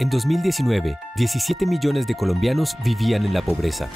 En 2019, 17 millones de colombianos vivían en la pobreza.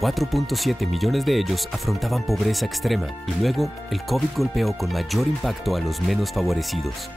4.7 millones de ellos afrontaban pobreza extrema y luego el COVID golpeó con mayor impacto a los menos favorecidos.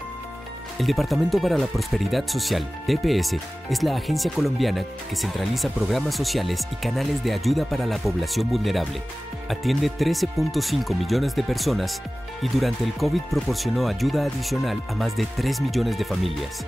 El Departamento para la Prosperidad Social, DPS, es la agencia colombiana que centraliza programas sociales y canales de ayuda para la población vulnerable. Atiende 13.5 millones de personas y durante el COVID proporcionó ayuda adicional a más de 3 millones de familias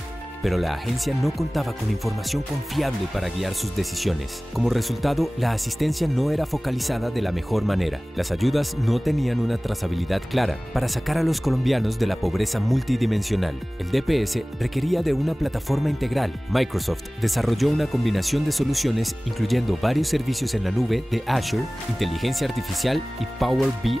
pero la agencia no contaba con información confiable para guiar sus decisiones. Como resultado, la asistencia no era focalizada de la mejor manera. Las ayudas no tenían una trazabilidad clara para sacar a los colombianos de la pobreza multidimensional. El DPS requería de una plataforma integral. Microsoft desarrolló una combinación de soluciones incluyendo varios servicios en la nube de Azure, inteligencia artificial y Power BI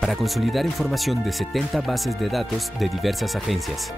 para consolidar información de 70 bases de datos de diversas agencias.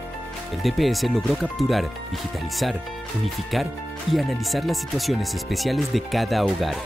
El DPS logró capturar, digitalizar, unificar y analizar las situaciones especiales de cada hogar.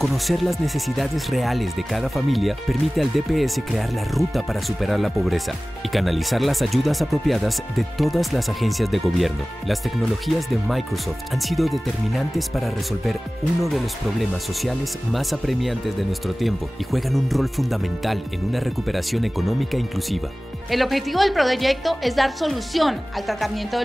Conocer las necesidades reales de cada familia permite al DPS crear la ruta para superar la pobreza y canalizar las ayudas apropiadas de todas las agencias de gobierno. Las tecnologías de Microsoft han sido determinantes para resolver uno de los problemas sociales más apremiantes de nuestro tiempo y juegan un rol fundamental en una recuperación económica inclusiva. El objetivo del proyecto es dar solución al tratamiento de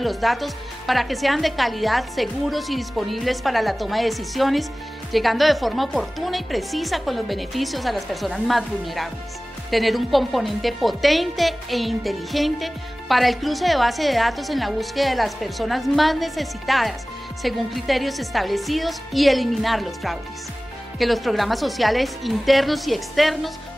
los datos para que sean de calidad, seguros y disponibles para la toma de decisiones, llegando de forma oportuna y precisa con los beneficios a las personas más vulnerables. Tener un componente potente e inteligente para el cruce de base de datos en la búsqueda de las personas más necesitadas según criterios establecidos y eliminar los fraudes. Que los programas sociales internos y externos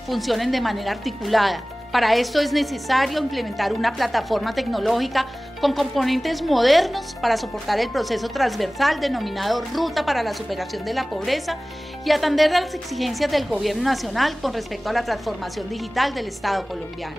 funcionen de manera articulada para esto es necesario implementar una plataforma tecnológica con componentes modernos para soportar el proceso transversal denominado Ruta para la Superación de la Pobreza y atender a las exigencias del Gobierno Nacional con respecto a la transformación digital del Estado colombiano.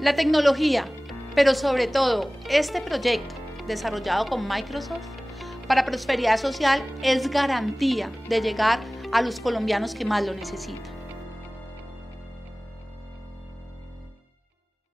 La tecnología, pero sobre todo este proyecto desarrollado con Microsoft para prosperidad social es garantía de llegar a los colombianos que más lo necesitan.